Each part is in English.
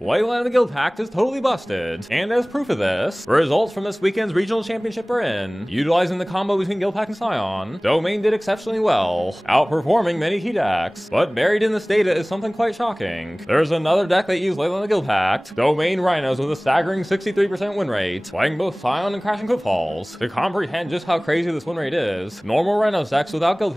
Leyline of the Guild Pact is totally busted. And as proof of this, results from this weekend's regional championship are in. Utilizing the combo between Guild Pact and Scion, Domain did exceptionally well, outperforming many key decks. But buried in this data is something quite shocking. There's another deck that used Leyline of the Guild Pact, Domain Rhinos with a staggering 63% win rate, playing both Scion and Crashing Footfalls. To comprehend just how crazy this win rate is, normal Rhinos decks without Guild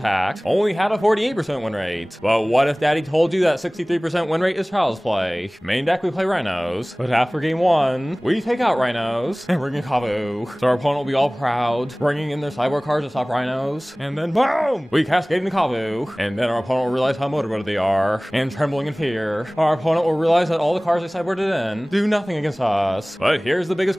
Pact only had a 48% win rate. But what if Daddy told you that 63% win rate is Child's Play? Main deck we play Rhinos, but after game one, we take out Rhinos and bring in Kavu. So our opponent will be all proud, bringing in their sideboard cards to stop Rhinos, and then boom! We cascade into Kavu, and then our opponent will realize how motivated they are, and trembling in fear. Our opponent will realize that all the cards they sideboarded in do nothing against us. But here's the biggest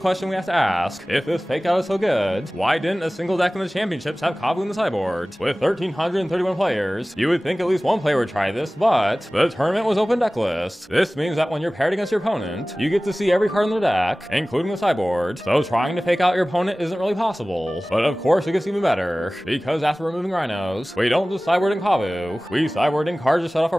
question we have to ask. If this fake out is so good, why didn't a single deck in the championships have Kavu in the sideboard? With 1,331 players, you would think at least one player would try this, but the tournament was open deck list. This means that when you're paired against your opponent, you get to see every card in the deck, including the sideboard, so trying to fake out your opponent isn't really possible. But of course it gets even better, because after removing Rhinos, we don't just sideboard in Kavu, we sideboard in cards to shut off our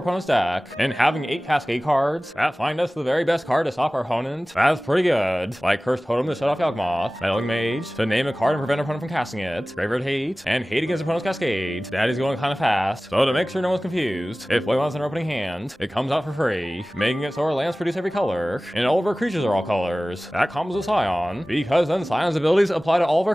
opponent's deck, and having 8 Cascade cards, that find us the very best card to stop our opponent, that's pretty good. Like Cursed Totem to shut off Yawgmoth, Meddling Mage, to name a card and prevent our opponent from casting it, Graveyard Hate, and Hate against opponent's Cascade. That is going kinda fast, so to make sure no one's confused, if Wayland's our opening hand, it comes out for free, making it so our lands produce every color, and all of our creatures are all colors. That comes with Scion, because then Scion's abilities apply to all of our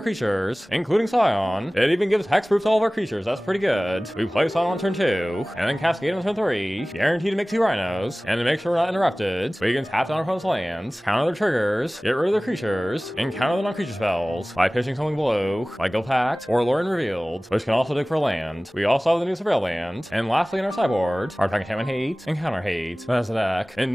creatures, including Scion. It even gives hexproof to all of our creatures, that's pretty good. We play Scion on turn 2, and then Cascade on turn 3, guaranteed to make two Rhinos, and to make sure we're not interrupted, we can tap down our opponent's lands, counter their triggers, get rid of their creatures, and counter the non-creature spells by pitching something blue, like Guild Pact, or Lorien Revealed, which can also dig for land. We also have the new Surveil land, and lastly in our sideboard, our Attack Enchantment Hate and Counter Hate. That's the deck. And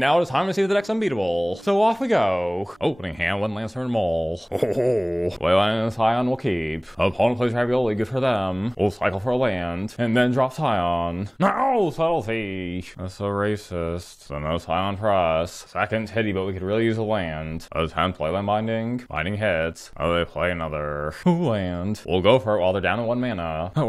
now it's time to see if the deck's unbeatable. So off we go. Opening hand, one Lancer and Mole. Oh, Leyline and Scion will keep. Opponent plays Ravioli, good for them. We'll cycle for a land, and then drop Scion. No, subtlety. That's so racist. So no Scion for us. Second Teddy, but we could really use a land. Attempt Leyline Binding. Binding hits. Oh, they play another. Ooh, land. We'll go for it while they're down to one mana. That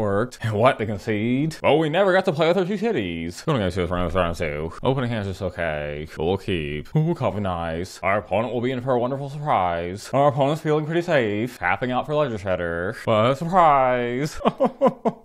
worked. And what, they concede? Well, we never got to play with our two titties. Gonna go to this round two. Opening hand's just okay. We'll keep. Ooh, copy nice. Our opponent will be in for a wonderful surprise. Our opponent's feeling pretty safe. Tapping out for Ledger Shredder. But a surprise!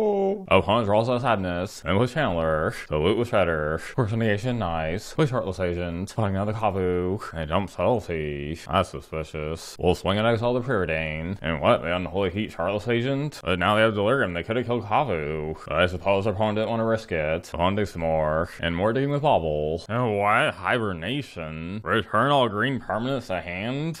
Opponent draws out sadness. And with Chandler. The loot with Shredder. Personation, nice. With Shardless Agent. Fighting out the Kavu. And jump subtlety. That's suspicious. We'll swing and exile the Preordain. And what? They unholy heat Shardless Agent? But now they have Delirium. They could have killed Kavu. But I suppose our opponent didn't want to risk it. Opponent digs some more. And more digging with Bauble. And what? Hibernation? Return all green permanents to hand?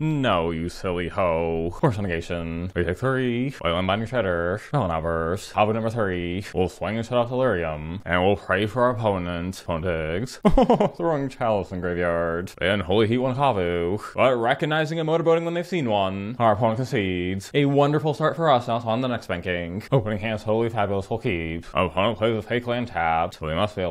No, you silly hoe. Force negation. We take three. Leyline Binding Shredder. Melon Outburst. Kavu number three. We'll swing shut off Delirium. And we'll pray for our opponent. Digs. Throwing Chalice in graveyard. And Holy Heat one Kavu. But recognizing a motorboating when they've seen one, our opponent concedes. A wonderful start for us now on the next banking. Opening hands totally fabulous will keep. Opponent plays with fake land tapped, so they must be a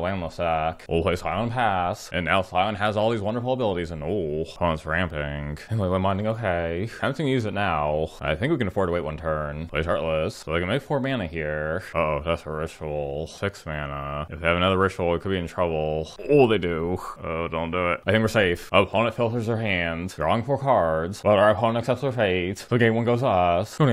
landless sack. We'll play Scion Pass, and now Scion has all these wonderful abilities, and oh, opponent's ramping. And Leyline Binding, okay. Tempting to use it now. I think we can afford to wait one turn. Play Shardless, so they can make four mana here. Uh oh, that's a ritual. Six mana. If they have another ritual, we could be in trouble. Oh, they do. Oh, don't do it. I think we're safe. Opponent filters their hand, drawing four cards, but our opponent accepts their fate. So game one goes to us. Going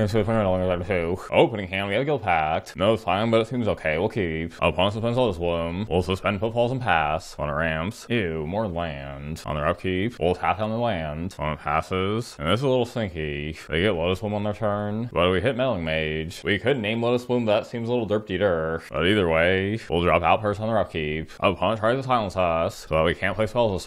into the two. Opening hand, we have a Guild Pact. No Scion, but it seems okay. We'll keep. Opponent suspends Lotus Bloom. We'll suspend Footfalls and pass. On our ramps. Ew, more land. On their upkeep, we'll tap down the land. On it passes. And this is a little stinky. They get Lotus Bloom on their turn. But we hit Meddling Mage. We could name Lotus Bloom, but that seems a little derpy der. But either way, we'll drop out Outburst on their upkeep. Opponent tries to silence us, so that we can't play spells this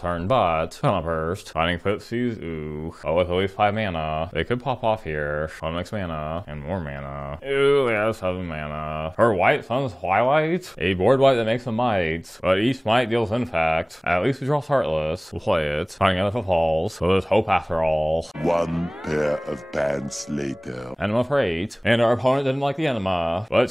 turn, but Outburst. Finding Footsie's, ooh. Oh, with at least 5 mana. They could pop off here. One makes mana. And more mana. Ooh, they have 7 mana. For White Sun's Twilight, a board white that makes a might, but each might deals Infect. At least we draw Shardless. We'll play it. Finding other footfalls, so there's hope after all. One pair of pants later. Enema for 8, and our opponent didn't like the Enema, but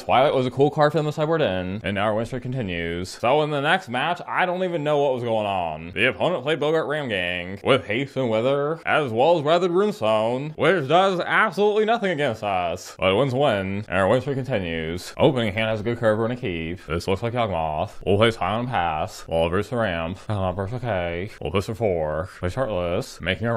Twilight was a cool cool card for them to sideboard in, and now our win streak continues. So in the next match, I don't even know what was going on. The opponent played Boggart Ram-Gang with Haste and Wither, as well as Weathered Runestone, which does absolutely nothing against us. But it wins win, and our win streak continues. Opening hand has a good curve and a keep. This looks like Yawgmoth. We'll play Silent Pass. We'll verse the ramp. Uh, burst okay. We'll push for four. Play Shardless, making our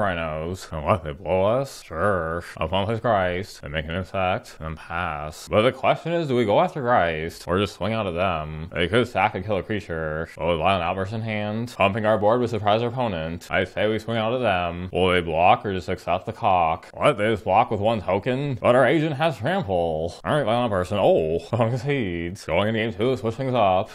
rhinos. And what, they blow us? Sure. Upon place Christ, and make an insect, and pass. But the question is, do we go after Christ, or just swing out at them? They could sack and kill a creature. Oh, with Violent Outburst in hand, pumping our board with surprise our opponent. I say we swing out at them. Will they block or just accept the cock? What, they just block with one token? But our agent has trample. Alright, Violent Outburst, oh, concedes. Going into game two, switch things up,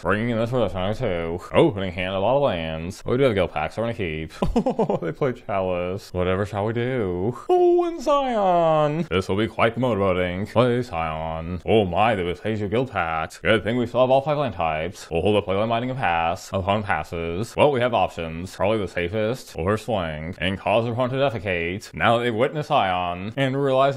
bringing in this for the final two. Opening hand, a lot of lands. Oh, We do have Guild Pact, so we're gonna keep. Oh, they play Chalice. Whatever shall we do? Oh, and Scion! This will be quite the motivating. Play Scion. Oh my, the Vespasian Guild Pact. Good thing we still have all five land types. We'll hold a Playland Binding and pass. Passes. Well, we have options. Probably the safest. Or swing. And cause their opponent to defecate. Now that they've witnessed Scion. And realize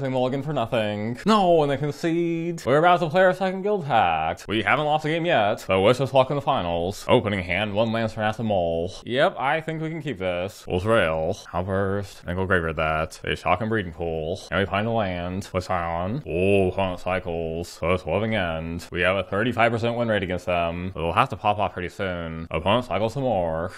they mulligan for nothing. No, and they concede. We're about to play our second Guild Pact. We haven't lost a game yet, but wish us luck in the finals. Opening hand, one Lance for Nathan Mole. Yep, I think we can keep this. We'll rail. Outburst. And go graveyard that. They shock and breeding pool. And we find a land. With Ion? Oh, opponent cycles. So it's loving end. We have a 35% win rate against them. They'll have to pop off pretty soon. Opponent cycles some more.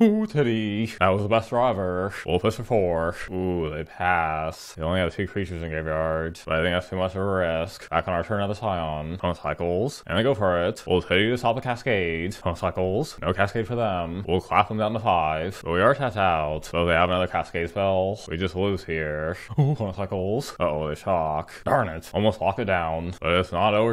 Ooh, titty. That was the best draw ever. We'll push for four. Ooh, they pass. They only have two creatures in graveyard. But I think that's too much of a risk. Back on our turn, another Scion. Opponent cycles. And they go for it. We'll titty to stop the cascade. Opponent cycles. No cascade for them. We'll clap them down to five. But we are tapped out. So they have another cascade spell. We just lose here. Ooh, opponent cycles. Uh oh, they shock. Darn it. Almost lock it down. But it's not over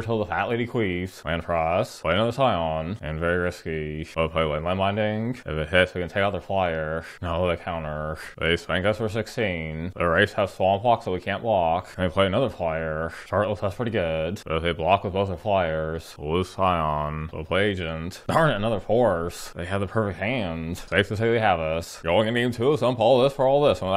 till the fat lady queefs. Land Frost. Play another Scion. And very risky. But play Leyline Binding. If it hits, we can take out their flyer. No, the counter. They spank us for 16. The race has Swamp Walk, so we can't block. And they play another flyer. Shardless, that's pretty good. But if they block with both their flyers, we'll lose Scion. So play Agent. Darn it, another Force. They have the perfect hand. Safe to say they have us. Going in game two, dump pull this for all this, and we'll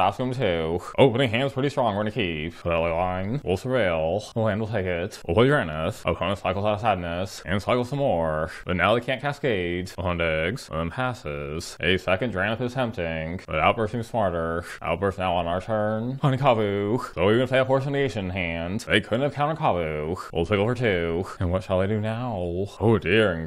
ask them to. Opening hand's pretty strong, we're gonna keep. Belly line. We'll surveil. We'll handle take it. We'll play Uranus. Opponent cycles out of sadness. And cycle some more. But now they can't cascade. On digs. And passes. A second Dranith is tempting. But Outburst seems smarter. Outburst now on our turn. On Kavu. So even if they have Force Negation hand, they couldn't have countered Kavu. We'll take over two. And what shall they do now? Oh dear and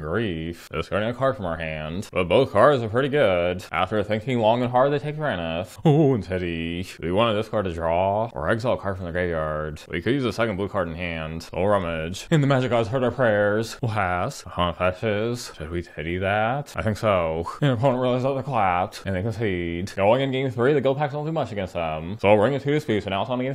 grief. Discarding a card from our hand. But both cards are pretty good. After thinking long and hard, they take Uranus. Oh, and Teddy. We want to discard a draw? Or exile a card from the graveyard? We could use a second blue card in hand. We'll rummage. And the magic gods heard our prayers. We'll pass. Huh, fetches. Did we Teddy that? I think so. And opponent realized that they clapped. And they concede. Going in game three, the Guild Pacts don't do much against them. So we'll bring it to speed, so now it's on game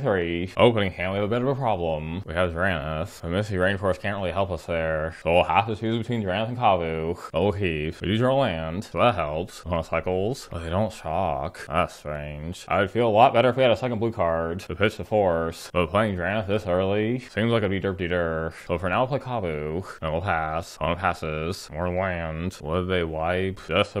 three. Opening hand, we have a bit of a problem. We have Uranus. The Misty Rainforest can't really help us there. So we'll have to choose between Uranus and Kavu. But we'll keep. We do draw land, so that helps. On cycles, but they don't shock. That's strange. I would feel a lot better if we had a second blue card to pitch the force. But playing Uranus this early seems like it'd be derp der. So for now, we'll play Kavu. Then we'll pass. On passes. More land. What did they wipe? Just to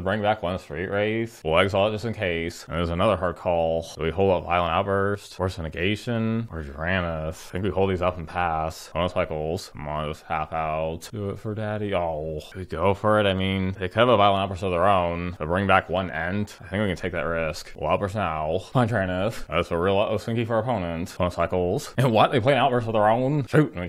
bring back one straight race. We'll exile it just in case. And there's another hard call. Do we hold up Violent Outburst? Force Negation? Or Uranus? I think we hold these up and pass. On cycles. Come on, just half out. Do it for daddy. Oh, we go for it. I mean, they could have a Violent Outburst of their own to bring back one end. I think we can take that risk. Well, Outburst now. Fine, Uranus. That's a real stinky for opponents. opponent. Cycles. And what? They play an Outburst of their own? Shoot, and we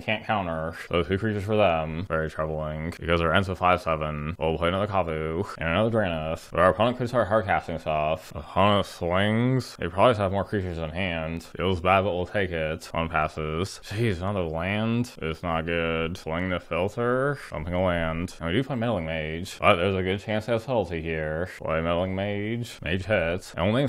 can't counter. Those two creatures for them. Very troubling. Because our ends with 5-7. We'll play another Kavu. And another Draenith. But our opponent could start hard casting stuff. Opponent swings. They probably have more creatures in hand. Feels bad, but we'll take it. On passes. Jeez, another land. It's not good. Swing the filter. Something a land. And we do play Meddling Mage. But there's a good chance to have subtlety here. Play Meddling Mage. Mage hits. And we'll name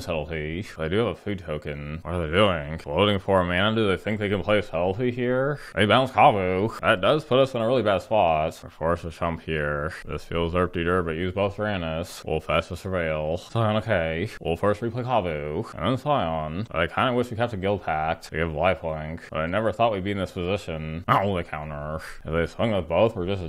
subtlety. They do have a food token. What are they doing? Loading for a mana. Do they think they can play subtlety here? They bounce Kavu. That does put us in a really bad spot. We're forced to jump here. This feels derp, but use both Uranus. We'll fetch to surveil. Scion okay. We'll first replay Kavu. And then Scion. I kinda wish we kept a guild pact to give lifelink. But I never thought we'd be in this position. Oh, the counter. If they swung us both, we're just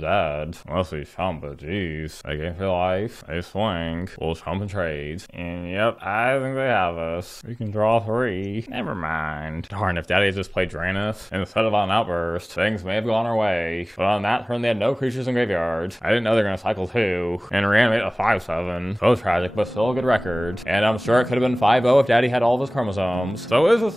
dead. Unless we jump, but geez. They game for life. They swing. We'll jump and trade. And yep, I think they have us. We can draw three. Never mind. Darn, if Daddy just played Draenith instead of on Outburst, things may have gone our way. But on that turn, they had no creatures in graveyard. I didn't know they were gonna cycle two. And reanimate a 5-7. So tragic, but still a good record. And I'm sure it could have been 5-0 if Daddy had all of his chromosomes. So is this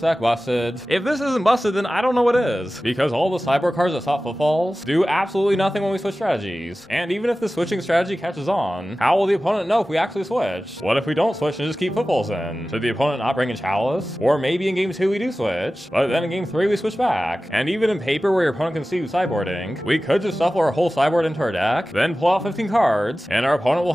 deck busted? If this isn't busted, then I don't know what is. Because all the cyborg cards that stop footfalls do absolutely nothing when we switch strategies. And even if the switching strategy catches on, how will the opponent know if we actually switch? What if we don't switch and just keep footballs in? Should the opponent not bring in Chalice? Or maybe in game two we do switch, but then in game three we switch back. And even in paper where your opponent can see you sideboarding, we could just shuffle our whole sideboard into our deck, then pull out 15 cards, and our opponent will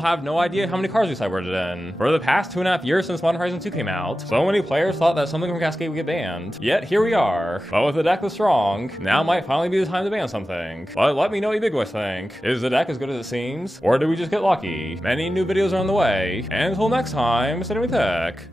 have no idea how many cards we sideboarded in. For the past two and a half years since Modern Horizon 2 came out, so many players thought that something from Cascade would get banned. Yet here we are. But with the deck this strong, now might finally be the time to ban something. But let me know what you big boys think. Is the deck as good as it seems? Or did we just get lucky? Many new videos are on the way. And until next time, stay with tech.